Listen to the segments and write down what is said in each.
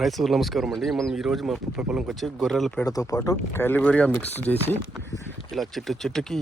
రైతు నమస్కారం అండి. మనం ఈరోజు మా పప్ప పొలంకి వచ్చి గొర్రెల పేడతో పాటు క్యాలిబేరియా మిక్స్ చేసి ఇలా చెట్టు చెట్టుకి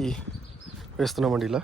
వేస్తున్నామండి ఇలా.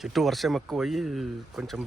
చెట్టు వర్షం ఎక్కువ అయ్యి కొంచెం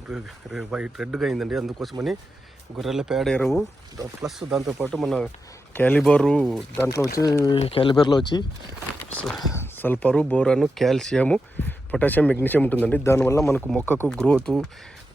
వైట్ రెడ్గా అయిందండి. అందుకోసమని గొర్రెల పేడ ఎరువు ప్లస్ దాంతోపాటు మన క్యాలిబరు దాంట్లో వచ్చి క్యాలిబర్లో వచ్చి స- sulphur boron calcium potassium magnesium ఉంటుందండి. దానివల్ల మనకు మొక్కకు గ్రోత్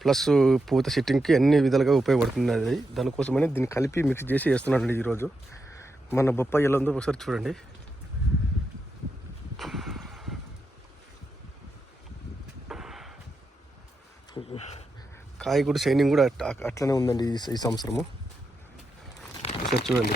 ప్లస్ పూత సిట్టింగ్కి అన్ని విధాలుగా ఉపయోగపడుతుంది అది దానికోసమని దీన్ని కలిపి మిక్స్ చేసి వేస్తున్నానండి ఈరోజు. మన బొప్పాయి ఎలా ఉందో ఒకసారి చూడండి. కాయ కూడా షైనింగ్ కూడా అట్- అట్లనే ఉందండి ఈ ఈ సంవత్సరము. ఒకసారి చూడండి.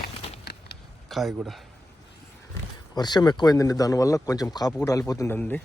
కాయ కూడా. వర్షం ఎక్కువైందండి దానివల్ల కొంచెం కాపు కూడా రాలిపోతుందండి.